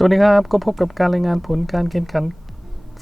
สวัสดีครับ ก็พบกับการรายงานผลการแข่งขัน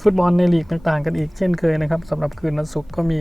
ฟุตบอลในลีกต่างๆ กันอีกเช่นเคยนะครับสำหรับคืนวันศุกร์ก็มี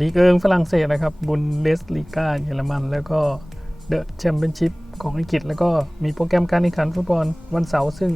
ลีกเอิงฝรั่งเศสนะครับบุนเดสลีกาเยอรมัน แล้วก็เดอะแชมเปี้ยนชิพของอังกฤษ แล้วก็มีโปรแกรมการแข่งขันฟุตบอลวันเสาร์ซึ่ง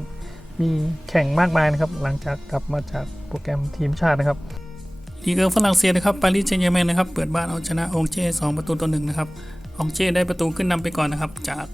มีแข่งมากมายนะครับ หลังจากกลับมาจากโปรแกรมทีมชาตินะครับลีกเอิงฝรั่งเศสนะครับปารีสแซงต์แชร์แมงนะครับเปิดบ้านเอาชนะองเจ้สองประตูต่อหนึ่งนะครับองเจ้ได้ประตูขึ้นนำไปก่อนนะครับจาก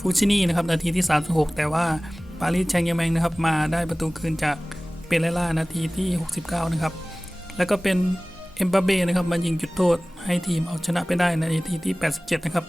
ฟูชินี่นะครับนาทีที่ 36 แต่ว่าปารีสแชงยาแมงนะครับมาได้ประตูคืนจากเปเรล่านาทีที่ 69 นะครับ แล้วก็เป็นเอ็มบาเบ้นะครับมายิงจุดโทษให้ทีมเอาชนะไปได้ในนาทีที่ 87 นะครับ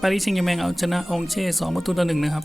ปารีสแชงยาแมงเอาชนะองเช่ 2 ประตูต่อหนึ่งนะครับ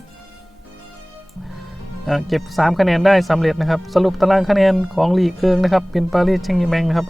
เก็บ 3 คะแนนได้สำเร็จนะครับ สรุปตารางคะแนนของลีกเอิงนะครับ เป็นปารีสแชงยาแมงนะครับ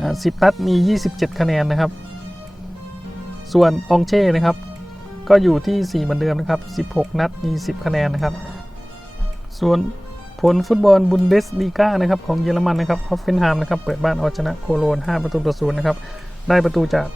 อ่า10นัดมี 27 คะแนนนะครับ ส่วนองเช่นะครับ ก็อยู่ที่ 4 เหมือนเดิมนะครับ 16 นัดมี 10 คะแนนนะครับ ส่วนผลฟุตบอลบุนเดสลีกานะครับของเยอรมันนะครับฮอฟเฟนไฮม์นะครับเปิดบ้านเอาชนะโคโลน 5 ประตูต่อศูนย์นะครับได้ประตูจาก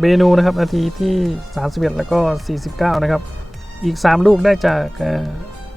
เบนูนะครับนาทีที่ 31 แล้วก็ 49 นะครับ อีก 3 ลูกได้จาก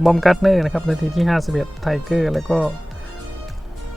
บอมกัตเนอร์นะครับนาทีที่ 51 ไทเกอร์แล้วก็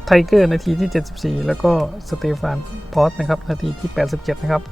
ไทเกอร์นาทีที่ 74 แล้วก็สเตฟานพอสนะครับนาทีที่ 87 นะครับ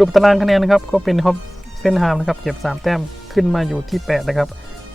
รุปตารางคะแนนนะครับก็เป็นฮอปเฟนไฮมนะครับเก็บ 3 แต้มขึ้นมาอยู่ที่ 8 นะครับ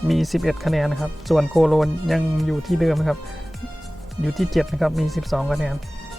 มี 11 คะแนนนะครับ ส่วนโคโลนยังอยู่ที่เดิมนะครับ อยู่ที่ 7 นะครับ มี 12 คะแนน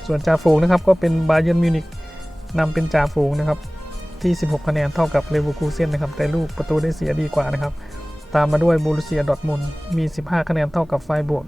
ส่วนจ่าฝูงนะครับก็เป็นบาเยิร์นมิวนิกนำเป็นจ่าฝูงนะครับที่ 16 คะแนนเท่ากับเลเวอร์คูเซนนะครับแต่ลูกประตูได้เสียดีกว่านะครับ ตามมาด้วยบูรุเซียดอทมุนมี 15 คะแนนเท่ากับไฟบวก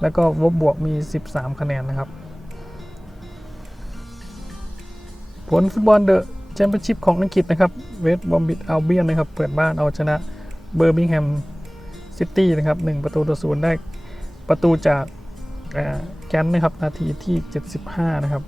แล้วก็วบบวกมี 13 คะแนนนะครับ ผลฟุตบอลเดอะ แชมเปี้ยนชิพของอังกฤษนะครับเวสต์บอมบิดอัลเบียนนะครับ เปิดบ้านเอาชนะเบอร์มิงแฮมซิตี้นะครับ1ประตูต่อศูนย์ได้ประตูจากแกนนะครับนาทีที่ 75 นะครับ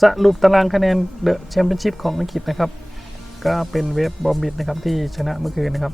สรุปตารางคะแนนเดอะแชมเปี้ยนชิพของอังกฤษนะครับ ก็เป็นเวสต์บอมบิดนะครับที่ชนะเมื่อคืนนะครับ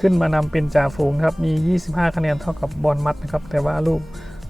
ขึ้นมานำเป็นจ่าฝูงครับมี 25 คะแนนเท่ากับบอลมัดนะครับ แต่ว่าลูก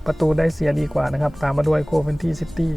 ประตูได้เสียดีกว่านะครับ ตามมาด้วยโคเวนที่ซิตี้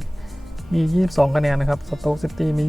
มี 22 คะแนนนะครับสโต๊กซิตี้มี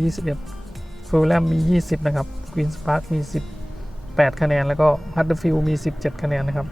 21ฟูลแลมมี 20 นะครับควีนส์พาร์คมี 18 คะแนน แล้วก็ฮัตเดอร์ฟิลด์มี 17 คะแนนนะครับ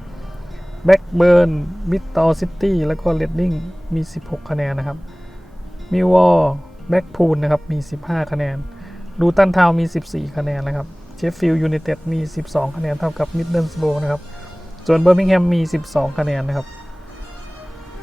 แบ็กเบิร์นมิดตอลซิตี้แล้วก็เรดดิ้งมี 16 คะแนนนะครับมิวอลแบ็กพูลนะครับมี 15 คะแนนดูตันทาวมี 14 คะแนนนะครับเชฟฟิลด์ยูไนเต็ดมี 12 คะแนนเท่ากับมิดเดิลสโบนะครับส่วนเบอร์มิงแฮมมี 12 คะแนนนะครับ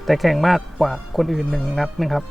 แต่แข่งมากกว่าคนอื่น 1 นัดนะครับ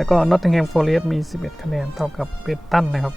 แล้วก็ Nottingham Forest มี 11 คะแนนเท่ากับเบรตันนะครับ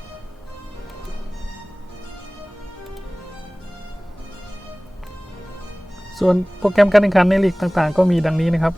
ส่วนโปรแกรมการแข่งขันในลีกต่างๆ ก็มีดังนี้นะครับ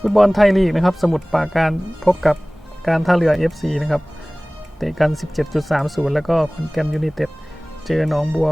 ฟุตบอลไทยลีกนะครับ สมุทรปราการพบกับการท่าเรือ FC นะครับเตะกัน 17.30 แล้วก็คอนแกนยูไนเต็ดเจอหนองบัว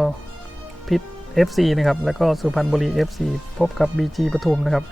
พิษ FC นะครับ แล้วก็สุพรรณบุรี FC พบกับ BG ปทุมนะครับ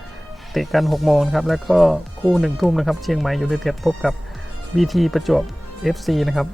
เตะกัน 6 โมงครับ แล้วก็คู่ 1 ทุ่มนะครับ เชียงใหม่ยูไนเต็ดพบกับ BT ประจวบ FC นะครับ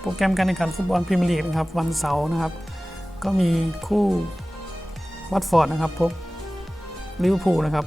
โปรแกรมการแข่งขันฟุตบอลพรีเมียร์ลีกนะครับ วันเสาร์นะครับ ก็มีคู่วัตฟอร์ดนะครับ พบลิเวอร์พูลนะครับ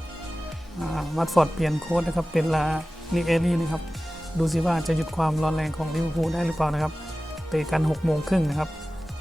วัตฟอร์ดเปลี่ยนโค้ชนะครับ เป็นลานิเอลี่นะครับ ดูสิว่าจะหยุดความร้อนแรงของลิเวอร์พูลได้หรือเปล่านะครับ เตะกัน 6 โมงครึ่งนะครับ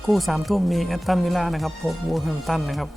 คู่3ทุ่มมีแอตตันวิลล่านะครับ พบวูลแฮมตันนะครับ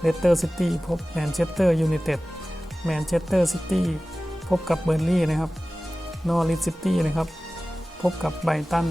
เลสเตอร์ซิตี้พบแมนเชสเตอร์ยูไนเต็ดแมนเชสเตอร์ซิตี้พบกับเบอร์ลี่นะครับนอริสซิตี้นะครับพบกับไบรตัน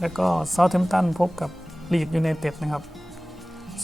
แล้วก็เซาท์แฮมป์ตันพบกับลีดยูไนเต็ดนะครับ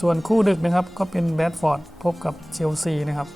ส่วนคู่ดึกนะครับก็เป็นแบดฟอร์ดพบกับเชลซีนะครับ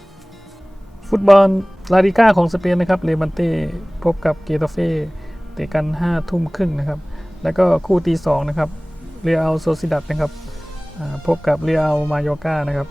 ฟุตบอลลาลิก้าของสเปนนะครับเลมันเต้พบกับเกตาเฟ่เตะกัน5ทุ่มครึ่งนะครับ แล้วก็คู่ตีสองนะครับเรียลโซซิดัดนะครับ พบกับเรียลมาโยกานะครับ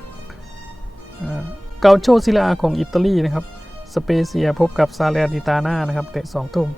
เกาโชซิลาของอิตาลีนะครับ สเปเซียพบกับซาเลนิตาน่านะครับเตะ2ทุ่ม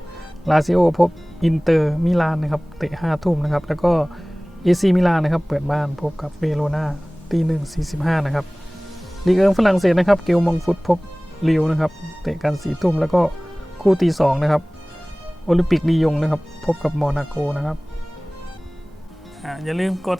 ลาซิโอพบอินเตอร์มิลานนะครับเตะ5ทุ่มนะครับ แล้วก็เอซีมิลานนะครับเปิดบ้านพบกับเวโรนาตีหนึ่งสี่สิบห้านะครับลีกเอิงฝรั่งเศสนะครับเกลมองฟุตพบลิวนะครับเตะกันสี่ทุ่มแล้วก็คู่ตีสองนะครับโอลิมปิกลียงนะครับ พบกับโมนาโกนะครับออย่าลืมกด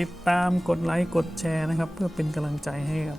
ติดตามกดไลค์กดแชร์นะครับ เพื่อเป็นกำลังใจให้กับ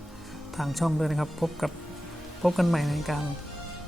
ทางช่องด้วยนะครับ พบกับพบกันใหม่ในการ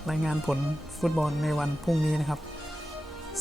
รายงานผลฟุตบอลในวันพรุ่งนี้นะครับ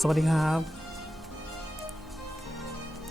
สวัสดีครับ